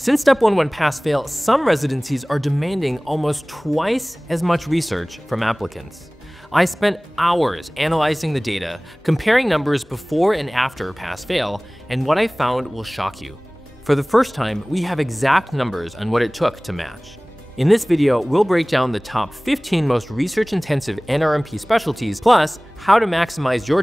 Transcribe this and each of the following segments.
Since Step 1 went pass fail, some residencies are demanding almost twice as much research from applicants. I spent hours analyzing the data, comparing numbers before and after pass fail, and what I found will shock you. For the first time, we have exact numbers on what it took to match. In this video, we'll break down the top 15 most research-intensive NRMP specialties, plus how to maximize your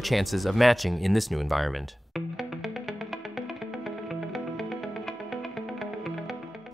chances of matching in this new environment.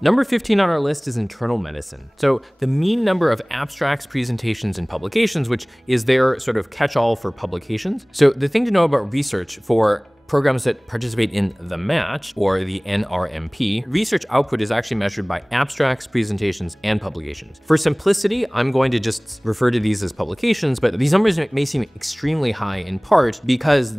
Number 15 on our list is internal medicine. So the mean number of abstracts, presentations, and publications, which is their sort of catch-all for publications. So the thing to know about research for programs that participate in the match or the NRMP, research output is actually measured by abstracts, presentations, and publications. For simplicity, I'm going to just refer to these as publications, but these numbers may seem extremely high in part because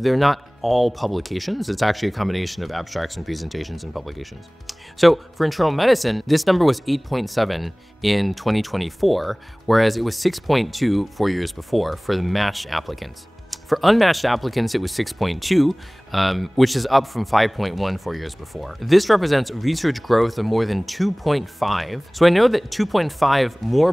they're not all publications. It's actually a combination of abstracts and presentations and publications. So for internal medicine, this number was 8.7 in 2024, whereas it was 6.2 four years before for the matched applicants. For unmatched applicants, it was 6.2, um, which is up from 5.1 four years before. This represents research growth of more than 2.5. So I know that 2.5 more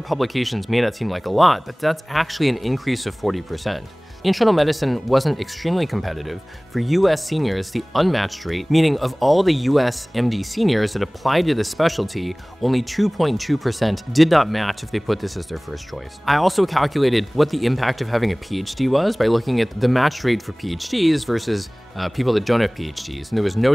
publications may not seem like a lot, but that's actually an increase of 40%. Internal medicine wasn't extremely competitive. For US seniors, the unmatched rate, meaning of all the US MD seniors that applied to the specialty, only 2.2% did not match if they put this as their first choice. I also calculated what the impact of having a PhD was by looking at the match rate for PhDs versus uh, people that don't have PhDs, and there was no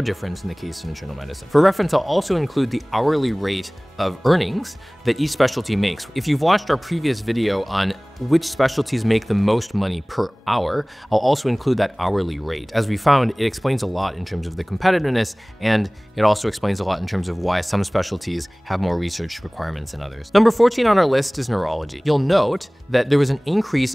difference in the case of internal medicine. For reference, I'll also include the hourly rate of earnings that each specialty makes. If you've watched our previous video on which specialties make the most money per hour, I'll also include that hourly rate. As we found, it explains a lot in terms of the competitiveness, and it also explains a lot in terms of why some specialties have more research requirements than others. Number 14 on our list is neurology. You'll note that there was an increase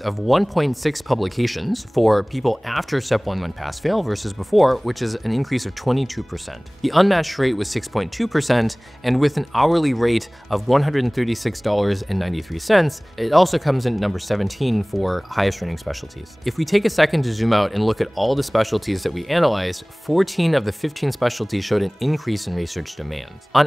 of 1.6 publications for people after step one went pass fail versus before, which is an increase of 22%. The unmatched rate was 6.2%, and with an hourly rate of $136.93, it also comes in number 17 for highest earning specialties. If we take a second to zoom out and look at all the specialties that we analyzed, 14 of the 15 specialties showed an increase in research demands. On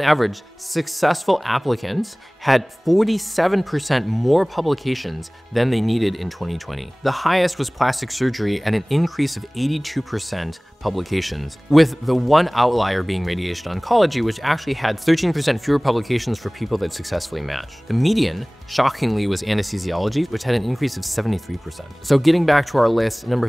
average, successful applicants had 47% more publications than they needed in 2020. The highest was plastic surgery at an increase of 82% publications, with the one outlier being radiation oncology, which actually had 13% fewer publications for people that successfully matched. The median, shockingly, was anesthesiology, which had an increase of 73%. So getting back to our list, number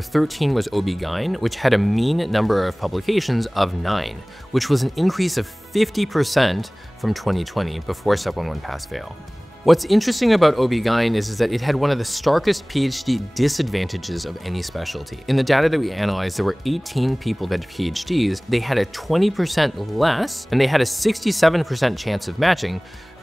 13 was OB-GYN, which had a mean number of publications of nine, which was an increase of 50% from 2020 before Step 1 pass fail. What's interesting about OB-GYN is, is that it had one of the starkest PhD disadvantages of any specialty. In the data that we analyzed, there were 18 people that had PhDs. They had a 20% less, and they had a 67% chance of matching,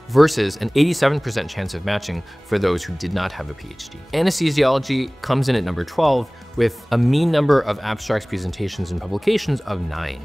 versus an 87% chance of matching for those who did not have a PhD. Anesthesiology comes in at number 12 with a mean number of abstracts, presentations, and publications of nine.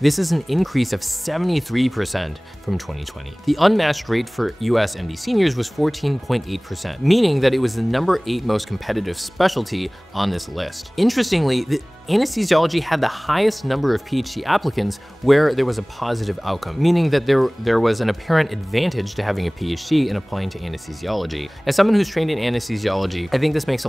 This is an increase of 73% from 2020. The unmatched rate for US MD seniors was 14.8%, meaning that it was the number eight most competitive specialty on this list. Interestingly, the anesthesiology had the highest number of PhD applicants where there was a positive outcome, meaning that there, there was an apparent advantage to having a PhD in applying to anesthesiology. As someone who's trained in anesthesiology, I think this makes a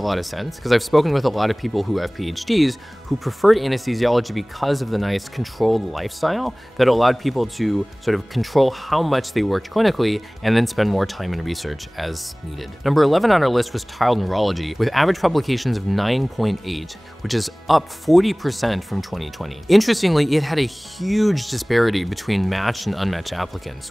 lot of sense because I've spoken with a lot of people who have PhDs who preferred anesthesiology because of the nice controlled lifestyle that allowed people to sort of control how much they worked clinically and then spend more time in research as needed. Number 11 on our list was child neurology with average publications of 9.8, which is up 40% from 2020. Interestingly, it had a huge disparity between matched and unmatched applicants,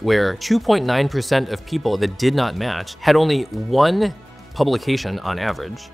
where 2.9% of people that did not match had only one publication on average,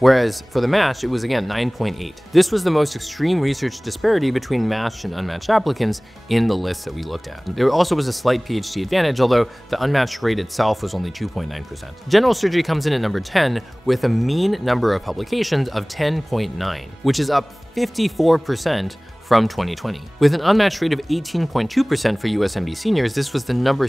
Whereas for the match, it was again 9.8. This was the most extreme research disparity between matched and unmatched applicants in the list that we looked at. There also was a slight PhD advantage, although the unmatched rate itself was only 2.9%. General surgery comes in at number 10 with a mean number of publications of 10.9, which is up 54% from 2020. With an unmatched rate of 18.2% for USMD seniors, this was the number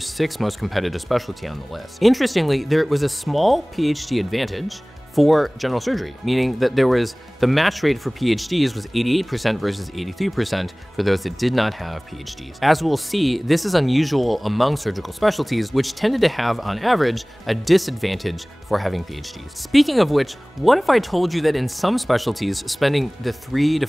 six most competitive specialty on the list. Interestingly, there was a small PhD advantage for general surgery, meaning that there was the match rate for PhDs was 88% versus 83% for those that did not have PhDs. As we'll see, this is unusual among surgical specialties, which tended to have, on average, a disadvantage for having PhDs. Speaking of which, what if I told you that in some specialties, spending the three to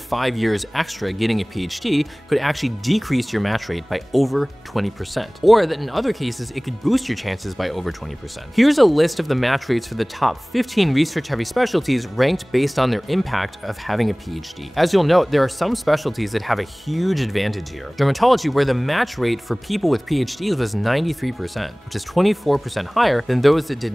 five years extra getting a PhD could actually decrease your match rate by over 20%, or that in other cases, it could boost your chances by over 20%. Here's a list of the match rates for the top 15 research-heavy specialties ranked based on their impact of having a PhD. As you'll note, there are some specialties that have a huge advantage here. Dermatology, where the match rate for people with PhDs was 93%, which is 24% higher than those that did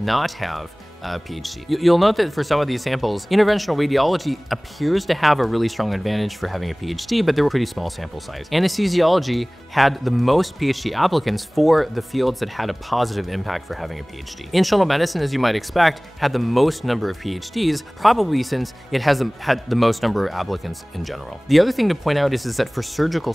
not have uh, PhD. You'll note that for some of these samples, interventional radiology appears to have a really strong advantage for having a PhD, but there were pretty small sample size. Anesthesiology had the most PhD applicants for the fields that had a positive impact for having a PhD. Internal medicine, as you might expect, had the most number of PhDs, probably since it has had the most number of applicants in general. The other thing to point out is, is that for surgical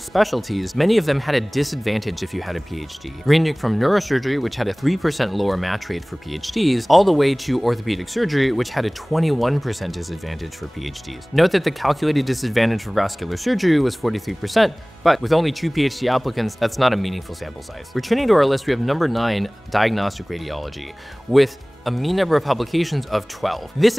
specialties, many of them had a disadvantage if you had a PhD, ranging from neurosurgery, which had a 3% lower match rate for PhDs, all the way to orthopedic surgery, which had a 21% disadvantage for PhDs. Note that the calculated disadvantage for vascular surgery was 43%, but with only two PhD applicants, that's not a meaningful sample size. Returning to our list, we have number nine, diagnostic radiology, with a mean number of publications of 12. This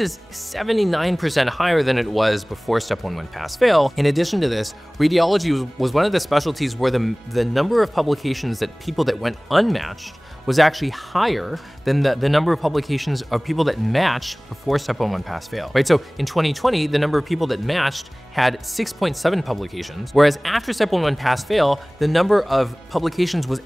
is 79% higher than it was before step one went pass fail. In addition to this, radiology was, was one of the specialties where the, the number of publications that people that went unmatched was actually higher than the, the number of publications of people that matched before step one pass fail, right? So in 2020, the number of people that matched had 6.7 publications, whereas after step one pass fail, the number of publications was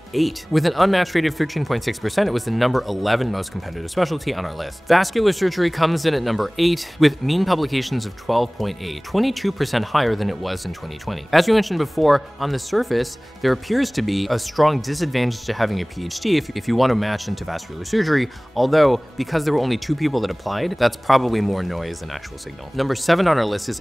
eight. With an unmatched rate of 13.6%, it was the number 11 most competitive specialty on our list. Vascular surgery comes in at number eight with mean publications of 12.8, 22% higher than it was in 2020. As we mentioned before, on the surface, there appears to be a strong disadvantage to having a PhD if, if you want to match into vascular surgery, although because there were only two people that applied, that's probably more noise than actual signal. Number seven on our list is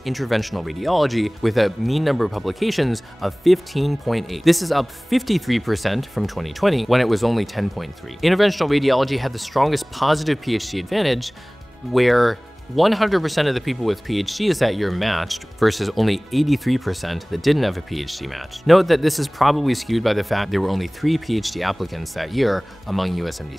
interventional radiology with a mean number of publications of 15.8. This is up 53% from 2020 when it was only 10.3. Interventional radiology had the strongest positive PhD advantage where 100% of the people with PhDs that year matched versus only 83% that didn't have a PhD match. Note that this is probably skewed by the fact there were only three PhD applicants that year among USMD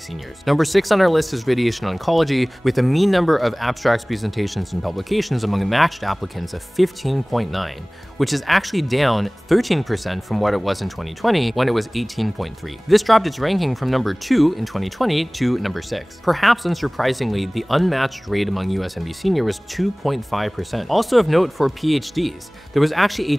seniors. Number six on our list is radiation oncology with a mean number of abstracts, presentations, and publications among matched applicants of 15.9, which is actually down 13% from what it was in 2020 when it was 18.3. This dropped its ranking from number two in 2020 to number six. Perhaps unsurprisingly, the unmatched rate among USMD Senior was 2.5%. Also of note for PhDs, there was actually a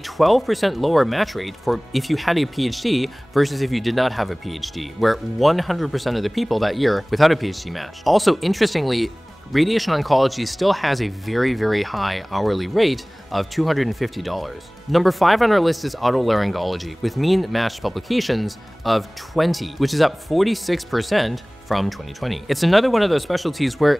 12% lower match rate for if you had a PhD versus if you did not have a PhD, where 100% of the people that year without a PhD matched. Also, interestingly, radiation oncology still has a very, very high hourly rate of $250. Number five on our list is otolaryngology with mean matched publications of 20, which is up 46% from 2020. It's another one of those specialties where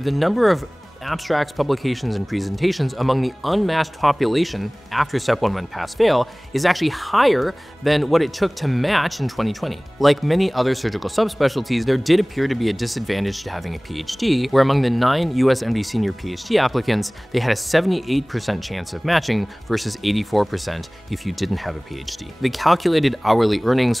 the number of abstracts, publications, and presentations among the unmatched population after step one went pass fail is actually higher than what it took to match in 2020. Like many other surgical subspecialties, there did appear to be a disadvantage to having a PhD, where among the nine USMD senior PhD applicants, they had a 78% chance of matching versus 84% if you didn't have a PhD. The calculated hourly earnings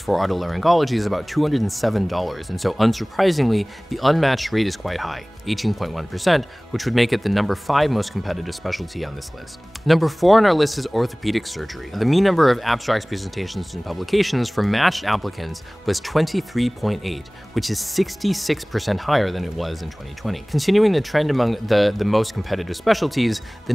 for otolaryngology is about $207, and so unsurprisingly, the unmatched rate is quite high, 18.1%, which would make it the number five most competitive specialty on this list. Number four on our list is orthopedic surgery. The mean number of abstracts, presentations, and publications for matched applicants was 23.8, which is 66% higher than it was in 2020. Continuing the trend among the, the most competitive specialties, the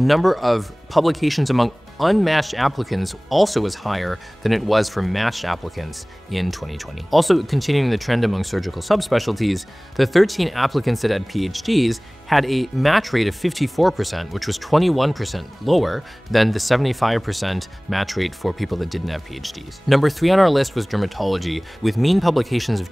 number of publications among unmatched applicants also was higher than it was for matched applicants in 2020. Also continuing the trend among surgical subspecialties, the 13 applicants that had PhDs had a match rate of 54%, which was 21% lower than the 75% match rate for people that didn't have PhDs. Number three on our list was dermatology, with mean publications of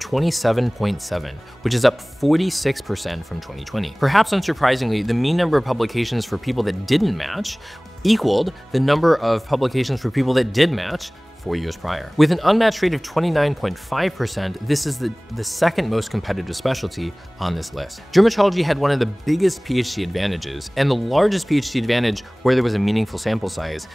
27.7, which is up 46% from 2020. Perhaps unsurprisingly, the mean number of publications for people that didn't match equaled the number of publications for people that did match four years prior. With an unmatched rate of 29.5%, this is the, the second most competitive specialty on this list. Dermatology had one of the biggest PhD advantages and the largest PhD advantage where there was a meaningful sample size,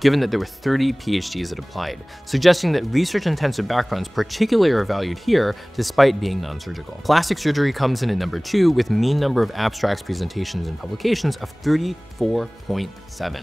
given that there were 30 PhDs that applied, suggesting that research-intensive backgrounds particularly are valued here despite being non-surgical. Plastic surgery comes in at number two with mean number of abstracts, presentations, and publications of 34.7.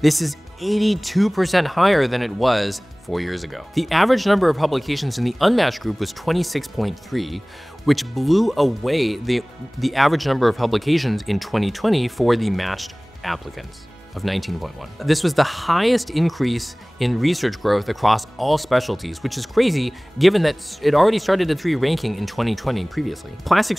This is 82% higher than it was four years ago. The average number of publications in the unmatched group was 26.3, which blew away the, the average number of publications in 2020 for the matched applicants of 19.1. This was the highest increase in research growth across all specialties, which is crazy given that it already started a three ranking in 2020 previously. Plastic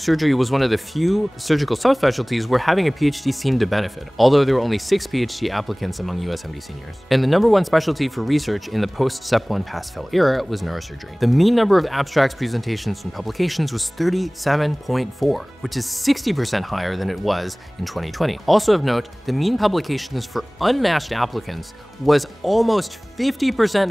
surgery was one of the few surgical subspecialties where having a PhD seemed to benefit, although there were only six PhD applicants among USMD seniors. And the number one specialty for research in the post-STEP 1 pass-fail era was neurosurgery. The mean number of abstracts, presentations, and publications was 37.4, which is 60% higher than it was in 2020. Also of note, the mean publications for unmatched applicants was almost 50%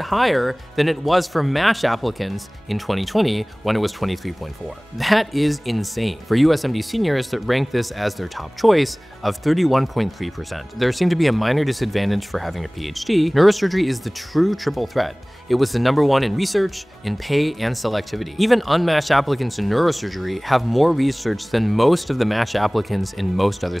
higher than it was for matched applicants in 2020 when it was 23.4. That is insane. For USMD seniors that rank this as their top choice of 31.3%. There seemed to be a minor disadvantage for having a PhD. Neurosurgery is the true triple threat. It was the number one in research, in pay, and selectivity. Even unmatched applicants in neurosurgery have more research than most of the matched applicants in most other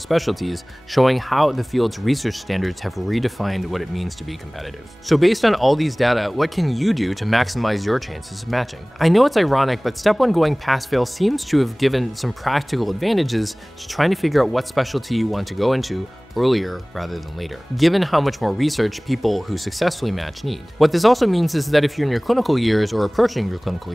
specialties, showing how the field's research standards have redefined what it means to be competitive. So based on all these data, what can you do to maximize your chances of matching? I know it's ironic, but step one going pass fail seems to have given some practical advantages to trying to figure out what specialty you want to go into earlier rather than later, given how much more research people who successfully match need. What this also means is that if you're in your clinical years or approaching your clinical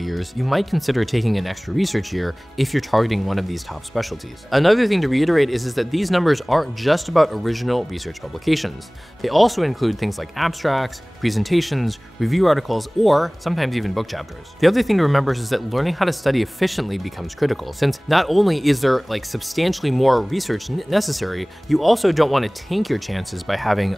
years, you might consider taking an extra research year if you're targeting one of these top specialties. Another thing to reiterate is, is that these numbers aren't just about original research publications. They also include things like abstracts, presentations, review articles, or sometimes even book chapters. The other thing to remember is that learning how to study efficiently becomes critical, since not only is there like substantially more research necessary, you also don't want to tank your chances by having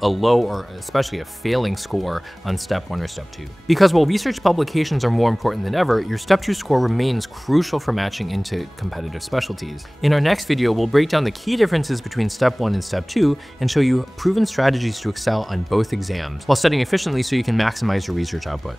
a low or especially a failing score on step one or step two. Because while research publications are more important than ever, your step two score remains crucial for matching into competitive specialties. In our next video, we'll break down the key differences between step one and step two and show you proven strategies to excel on both exams while studying efficiently so you can maximize your research output.